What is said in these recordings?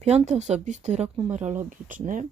Piąty osobisty rok numerologiczny.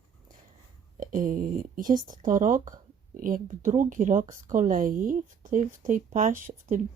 Y, Jest to rok, jakby drugi rok z kolei w tej, w tej pasie, w tym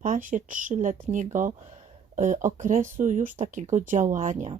pasie trzyletniego y, okresu już takiego działania.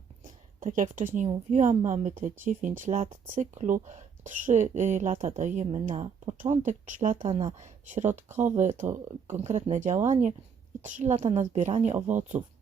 Tak jak wcześniej mówiłam, mamy te 9 lat cyklu, 3 lata dajemy na początek, 3 lata na środkowe, to konkretne działanie i 3 lata na zbieranie owoców.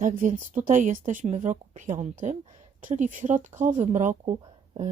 Tak więc tutaj jesteśmy w roku piątym, czyli w środkowym roku, y,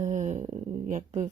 jakby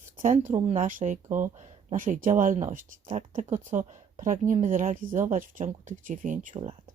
w centrum naszego, naszej działalności, tak? tego co pragniemy zrealizować w ciągu tych dziewięciu lat.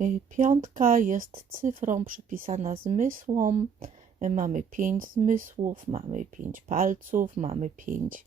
Y, Piątka jest cyfrą przypisana zmysłom. Y, Mamy pięć zmysłów, mamy pięć palców, mamy pięć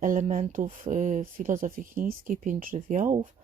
elementów filozofii chińskiej, pięć żywiołów.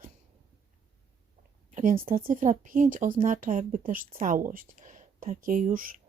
Więc ta cyfra 5 oznacza jakby też całość. Takie już,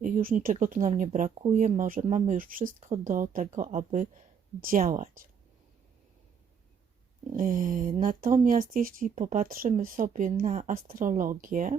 już niczego tu nam nie brakuje, może mamy już wszystko do tego, aby działać. Yy, Natomiast jeśli popatrzymy sobie na astrologię,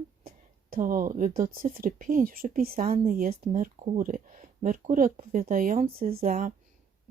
to do cyfry 5 przypisany jest Merkury. Merkury odpowiadający za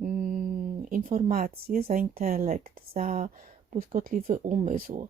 mm, informacje, za intelekt, za błyskotliwy umysł,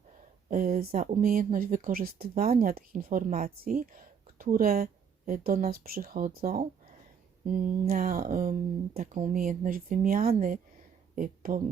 za umiejętność wykorzystywania tych informacji, które y, do nas przychodzą, na ym, taką umiejętność wymiany. y,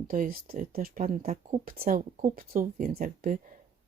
To jest y, też planeta kupca, kupców, więc jakby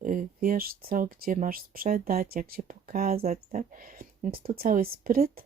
y, wiesz co, gdzie masz sprzedać, jak się pokazać, tak? Więc tu cały spryt,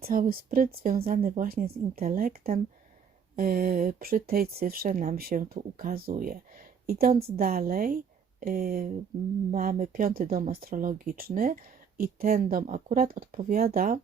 cały spryt związany właśnie z intelektem y, przy tej cyfrze nam się tu ukazuje. Idąc dalej, y, mamy piąty dom astrologiczny i ten dom akurat odpowiada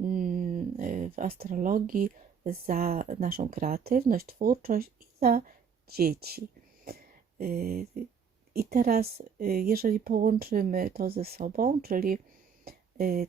mm, w astrologii za naszą kreatywność, twórczość i za dzieci. Y, I teraz, y, jeżeli połączymy to ze sobą, czyli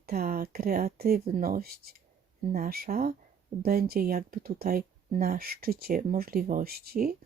ta kreatywność nasza będzie jakby tutaj na szczycie możliwości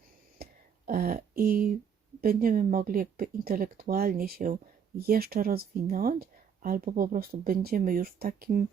i będziemy mogli jakby intelektualnie się jeszcze rozwinąć, albo po prostu będziemy już w takim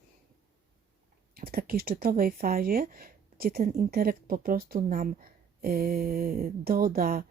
w takiej szczytowej fazie, gdzie ten intelekt po prostu nam y, doda,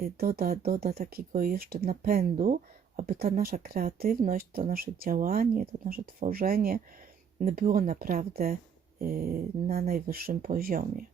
y, doda, doda takiego jeszcze napędu, aby ta nasza kreatywność, to nasze działanie, to nasze tworzenie było naprawdę na najwyższym poziomie.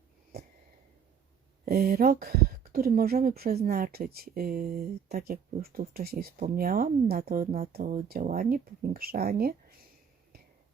Rok, który możemy przeznaczyć, y, tak jak już tu wcześniej wspomniałam, na to, na to działanie, powiększanie,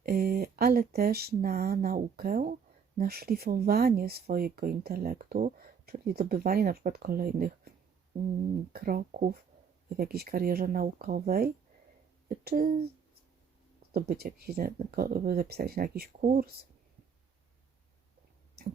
y, ale też na naukę, na szlifowanie swojego intelektu, czyli zdobywanie na przykład kolejnych mm, kroków w jakiejś karierze naukowej, czy zdobyć jakiś, zapisać na jakiś kurs.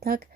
Tak.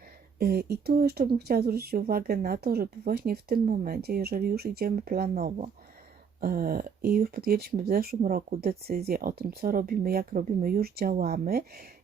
Y, I tu jeszcze bym chciała zwrócić uwagę na to, żeby właśnie w tym momencie, jeżeli już idziemy planowo y, i już podjęliśmy w zeszłym roku decyzję o tym, co robimy, jak robimy, już działamy,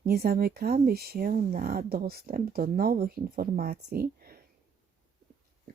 nie zamykamy się na dostęp do nowych informacji,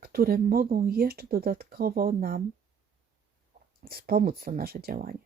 które mogą jeszcze dodatkowo nam wspomóc to nasze działanie.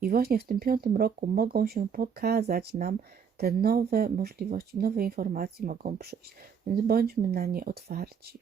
I właśnie w tym piątym roku mogą się pokazać nam te nowe możliwości, nowe informacje mogą przyjść, więc bądźmy na nie otwarci.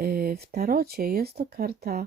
Y, W tarocie jest to karta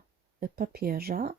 papieża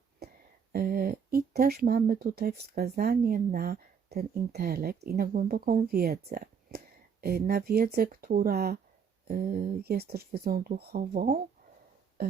y, i też mamy tutaj wskazanie na ten intelekt i na głęboką wiedzę. Y, Na wiedzę, która y, jest też wiedzą duchową. Y,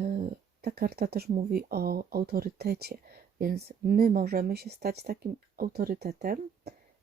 Ta karta też mówi o autorytecie, więc my możemy się stać takim autorytetem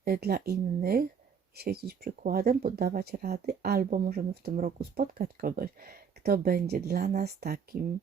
y, dla innych, świecić przykładem, podawać rady, albo możemy w tym roku spotkać kogoś, kto będzie dla nas takim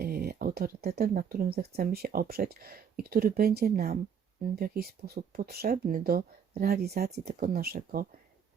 y, autorytetem, na którym zechcemy się oprzeć i który będzie nam w jakiś sposób potrzebny do realizacji tego naszego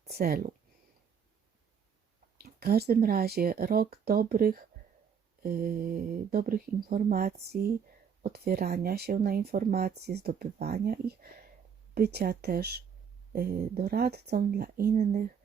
celu. W każdym razie rok dobrych, yy, dobrych informacji, otwierania się na informacje, zdobywania ich, bycia też doradcą dla innych.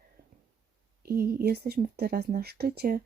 I jesteśmy teraz na szczycie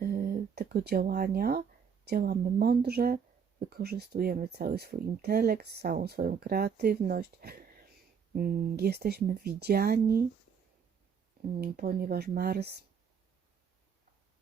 yy, tego działania. Działamy mądrze, wykorzystujemy cały swój intelekt, całą swoją kreatywność. Mm, Jesteśmy widziani, mm, ponieważ Mars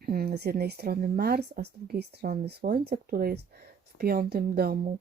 mm, z jednej strony Mars, a z drugiej strony Słońce, które jest w piątym domu,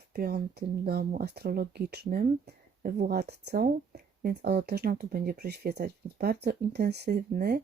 w piątym domu astrologicznym, władcą, więc ono też nam tu będzie przyświecać. Więc bardzo intensywny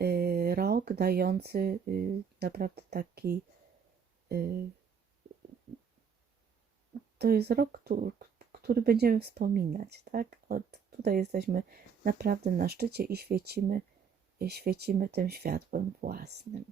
y, rok, dający y, naprawdę taki. y, To jest rok, który, który będziemy wspominać, tak? Od, tutaj jesteśmy naprawdę na szczycie i świecimy, i świecimy tym światłem własnym.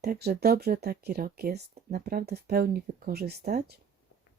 Także dobrze taki rok jest naprawdę w pełni wykorzystać,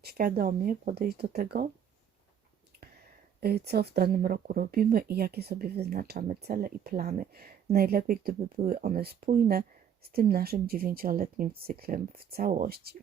świadomie podejść do tego, co w danym roku robimy i jakie sobie wyznaczamy cele i plany. Najlepiej, gdyby były one spójne z tym naszym dziewięcioletnim cyklem w całości.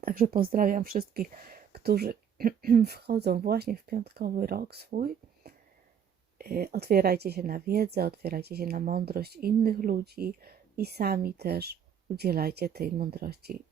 Także pozdrawiam wszystkich, którzy wchodzą właśnie w piątkowy rok swój. Y, Otwierajcie się na wiedzę, otwierajcie się na mądrość innych ludzi i sami też udzielajcie tej mądrości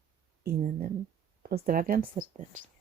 innym. Pozdrawiam serdecznie.